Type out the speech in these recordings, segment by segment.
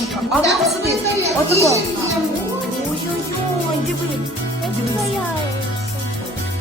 ручка. А ну сюди. Отако. Ой-ой-ой, диви.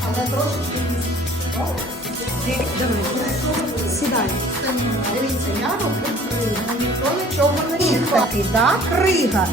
Але трошечки Давай. Сідай. Дивіться, я роблю кригу. Ніхто нічого не Крига їсть. Крига.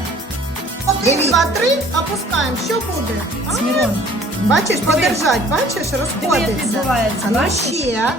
Один, два, три, опускаємо. Що буде? А? Мірон. Бачиш, подержать, бачиш, як розходиться. відбувається, ну бачиш? ще.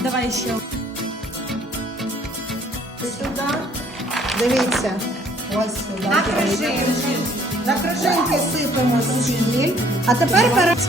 Давай ще. Сюди. Дивіться. Ось сюди. На крижинки. На крижинки сипемо сіль. А тепер беремо.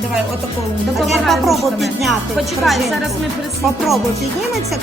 Давай. Тепер Допомагай попробуй ручками. підняти. Почекай, крижинку. зараз ми присипемо. Попробуй, підніметься.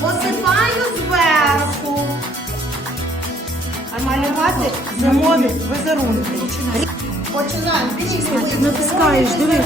Посипаю зверху. А малювати зимові візерунки. Починаємо. Дивіться, Натискаєш, диви.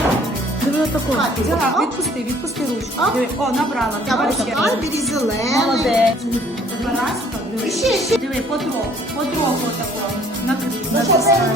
Диви отако. Так, Взяла, відпусти, відпусти ручку. Оп. Диви, о, набрала. Давай, Тепер ще. давай, бери зелений. Молодець. Тепер раз, так, диви. Ще, ще. Диви, потроху, потроху отако. Нат- Ну що, Натискаємо.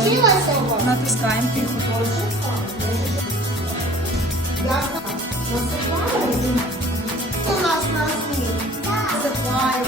у? Натискаємо, тихо, теж. Я насипаю. У нас на змін. Насипаю.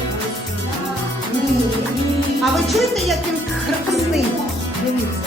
Ні. А ви чуєте, як він хрипсний? Дивіться.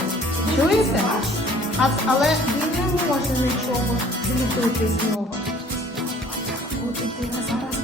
Чуєте? А, але не може нічого зліпити з нього. От і ти зараз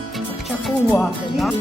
чакувати, так?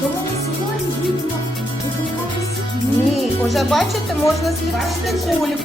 Тому ми сьогодні будемо викликатися. Ні, уже бачите, можна зліпити кулю.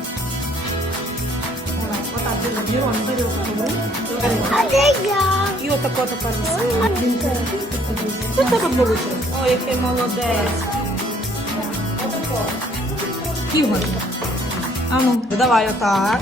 Отак, Мірон, бери. А де я? І отако тепер. Це тебе вийшло. О, який молодець. Ігор. А ну, давай отак.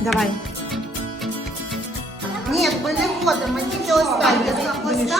Давай. Ні, ми не ходимо, тільки останнє. За